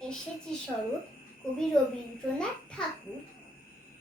এসেছি শরৎ, কবি রবীন্দ্রনাথ ঠাকুর।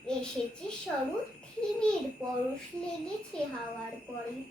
এসেছি শরৎ থিমির পরশ লেগেছে হাওয়ার পরে।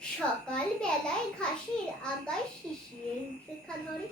সকাল বেলায় ঘাসের আগায় শিশিরের রেখা ধরে।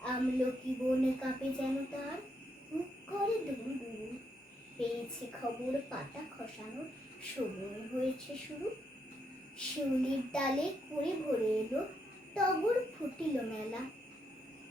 আমলকি বনে কাঁপে যেন তার, বুক করে দুরু দুরু পেয়েছে খবর পাতা খসানো, সময় হয়েছে শুরু। শিউলির ডালে করে ভরে এলো, টগর ফুটিল মেলা।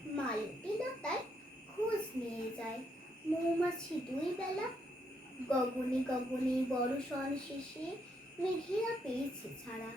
মালতী মৌমাছি দুই বেলা। গগনে গগনে বড় সন শেষে মেঘেরা পেয়েছে ছাড়া।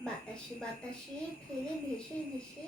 বাতাসে বাতাসে ফেরে ভেসে ভেসে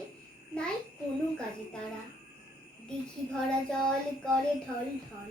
নাই কোনো কাজে তারা। জল করে ঢল ঢল,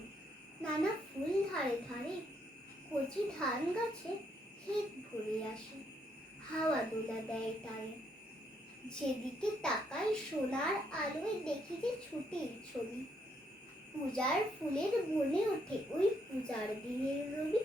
নানা ফুল ধারে ধারে, কচি ধান গাছে ক্ষেত ভরে আসে, হাওয়া দোলা দেয় তারে। যেদিকে তাকাই সোনার আলোয় দেখি যে ছুটির ছবি। পূজার ফুলের বনে ওঠে। ওই পূজার দিনের রবি